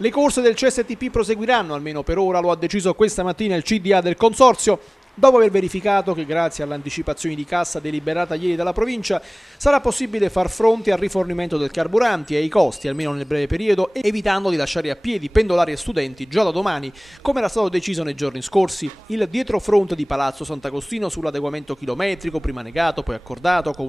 Le corse del CSTP proseguiranno, almeno per ora lo ha deciso questa mattina il CDA del Consorzio, dopo aver verificato che grazie all'anticipazione di cassa deliberata ieri dalla provincia sarà possibile far fronte al rifornimento del carburanti e ai costi, almeno nel breve periodo, evitando di lasciare a piedi pendolari e studenti già da domani, come era stato deciso nei giorni scorsi. Il dietrofront di Palazzo Sant'Agostino sull'adeguamento chilometrico, prima negato, poi accordato con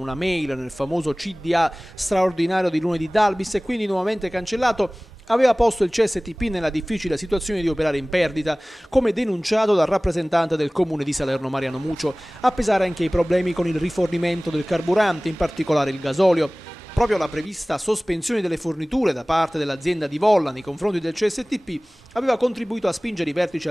una mail nel famoso CDA straordinario di lunedì d'Albis e quindi nuovamente cancellato, aveva posto il CSTP nella difficile situazione di operare in perdita, come denunciato dal rappresentante del comune di Salerno Mariano Muccio, a pesare anche i problemi con il rifornimento del carburante, in particolare il gasolio. Proprio la prevista sospensione delle forniture da parte dell'azienda di Volla nei confronti del CSTP aveva contribuito a spingere i vertici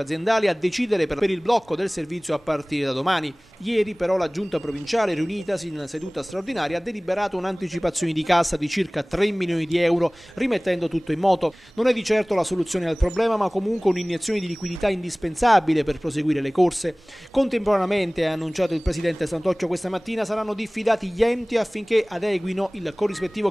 aziendali a decidere per il blocco del servizio a partire da domani. Ieri però la giunta provinciale riunitasi in seduta straordinaria ha deliberato un'anticipazione di cassa di circa 3 milioni di euro rimettendo tutto in moto. Non è di certo la soluzione al problema ma comunque un'iniezione di liquidità indispensabile per proseguire le corse. Contemporaneamente, ha annunciato il presidente Santocchio questa mattina, saranno diffidati gli enti affinché adeguino il corrispettivo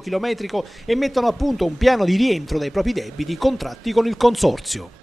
chilometrico e mettano a punto un piano di rientro dai propri debiti contratti con il consorzio.